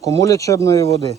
Кому лічебної води.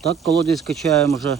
Так колодязь качаємо вже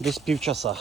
десь півчаса.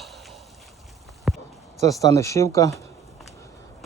Це станишівка.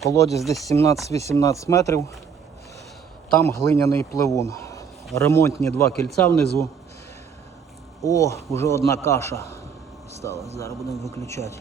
Колодязь десь 17-18 метрів. Там глиняний пливун. Ремонтні два кільця внизу. О, вже одна каша стала. Зараз будемо виключати.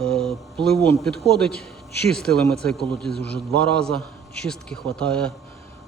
Е, Пливун підходить. Чистили ми цей колодязь вже два рази. Чистки хватає,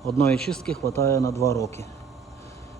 одної чистки хватає на два роки.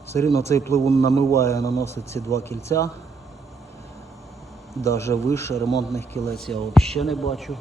Все рівно цей пливун намиває, наносить ці два кільця. Даже вище ремонтних кілець я взагалі не бачу.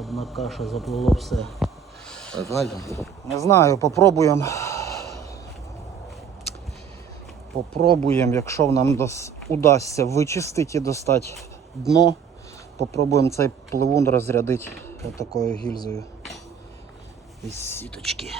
Одна каша заплило все. Не знаю, попробуємо. Попробуємо, якщо нам дос- удасться вичистити і достати дно, попробуємо цей пливун розрядити отакою гільзою. Із сіточки.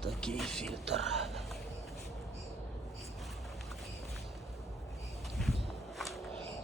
Такий фільтр.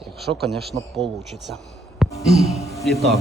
Якщо, звісно, вийде. І так.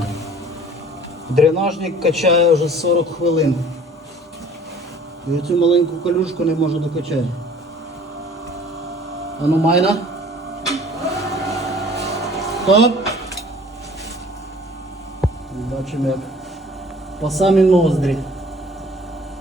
Дренажник качає вже 40 хвилин. І цю маленьку калюшку не може докачати. Ану майна. Стоп. Бачимо як по самі ноздрі.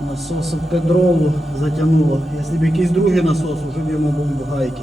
Насосу Педрову затягнуло. Якщо б якийсь другий насос, вже б йому був б гайки.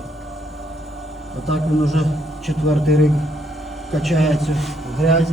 А так він вже четвертий рік качає цю грязь.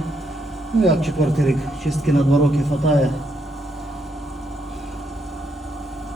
Ну як четвертий рік, чистки на два роки хватає.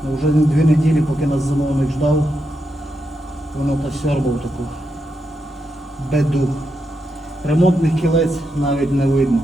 Ну, Вже дві неділі, поки нас замовник ждав, воно посьорбав таку беду. Ремонтних кілець навіть не видно.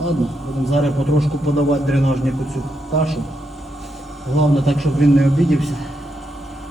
Ладно, будемо зараз потрошку подавати дренажнику цю кашу. Головне так, щоб він не обідівся,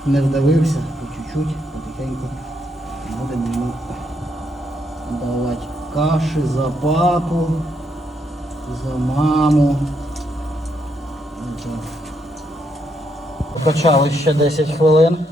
не вдавився, по чуть-чуть, потихеньку будемо йому давати каші за папу, за маму. Покачали ще 10 хвилин.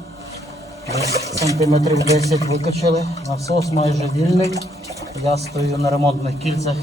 Сантиметрів 10 викачали. Насос майже вільний. Я стою на ремонтних кільцях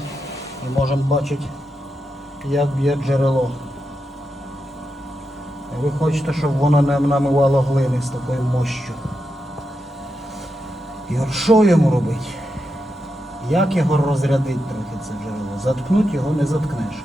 і можемо бачити, як б'є джерело. Ви хочете, щоб воно не намивало глини з такою мощю. І що йому робити? Як його розрядити трохи це джерело? Заткнуть його не заткнеш.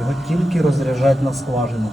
Його тільки розряджать на скважину.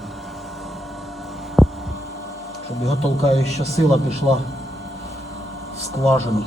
Щоб його толкаюча сила пішла в скважину.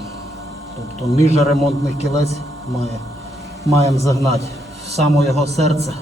Тобто ниже ремонтних кілець має, маємо загнати в само його серце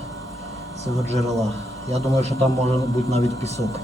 цього джерела. Я думаю, що там може бути навіть пісок.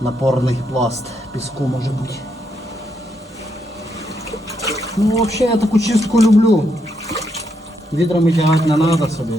Напорний пласт піску може бути. Ну, взагалі я таку чистку люблю. Відрами тягати не треба собі.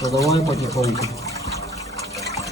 То давай потихоньку.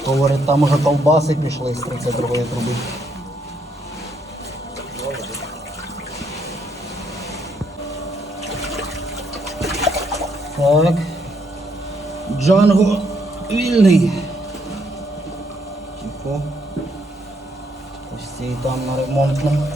Говорить, там уже ковбаси пішли з 32 труби. Так. Джанго вільний. Тихо. Ось цей там на ремонтному.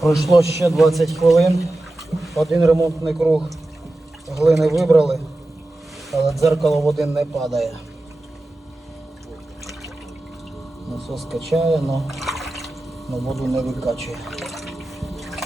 Пройшло ще 20 хвилин. Один ремонтний круг глини вибрали, але дзеркало в один не падає. Насос качає, але воду не викачує.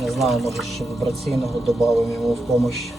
Не знаю, може ще вібраційного додамо йому в допомогу.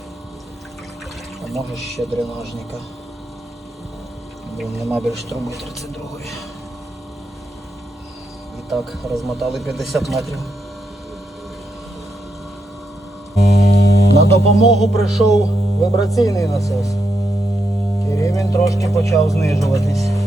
А може ще дренажника. Бо нема більш труби 32-ї. І так, розмотали 50 метрів. На допомогу прийшов вібраційний насос. І рівень трошки почав знижуватись.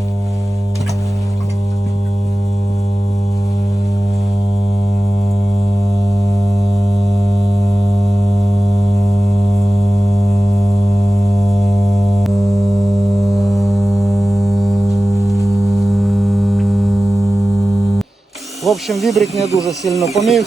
В общем, вібрик не дуже сильно поміг.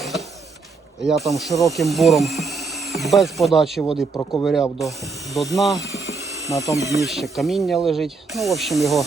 Я там широким буром без подачі води проковиряв до, до дна. На тому дні ще каміння лежить. Ну, в общем, його,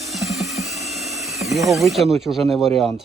його витягнути вже не варіант.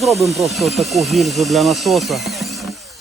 Зробимо просто таку гільзу для насоса.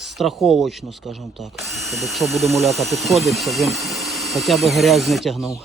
Страховочну, скажімо так. Щоб якщо буде муляка підходити, щоб він хоча б грязь не тягнув.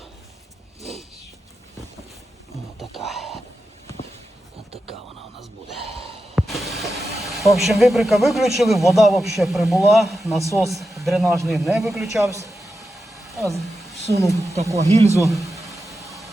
В общем, вибрика виключили, вода взагалі прибула, насос дренажний не виключався. Я всунув таку гільзу,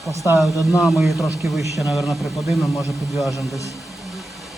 поставив до дна, ми її трошки вище, мабуть, приподимемо, може підв'яжемо десь,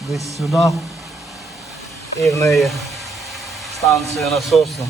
десь сюди. І в неї станція насосна.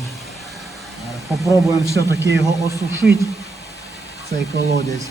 Попробуємо все-таки його осушити, цей колодязь.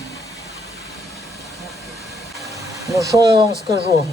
Ну що я вам скажу?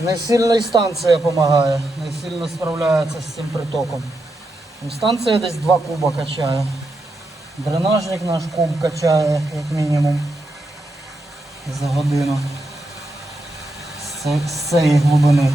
Не і станція допомагає, не справляється з цим притоком. Станція десь 2 куба качає. Дренажник наш куб качає, як мінімум, за годину. З цієї глибини.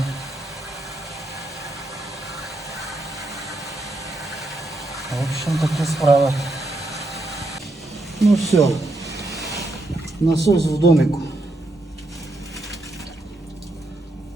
В общем, такі справи. Ну все. Насос в домику.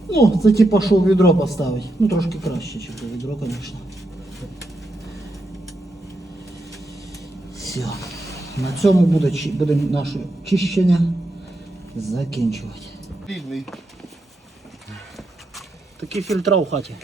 Ну, це типа що в відро поставить. Ну трошки краще, ніж в відро, звісно. Все. На цьому буде, чи- буде наше чищення закінчувати. Різний. Такі фільтра у хаті.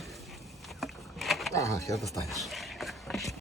Ага, я достанеш.